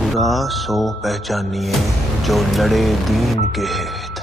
बुरा सो पहचानिए जो लड़े दीन के हित।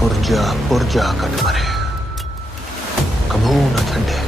पुरजा पुरजा कट मरे। कबू न ठंडे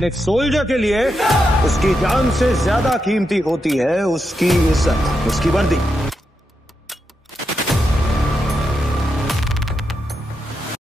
गए सोल्जर के लिए उसकी जान से ज़्यादा कीमती होती है उसकी इज़्ज़त, उसकी वर्दी।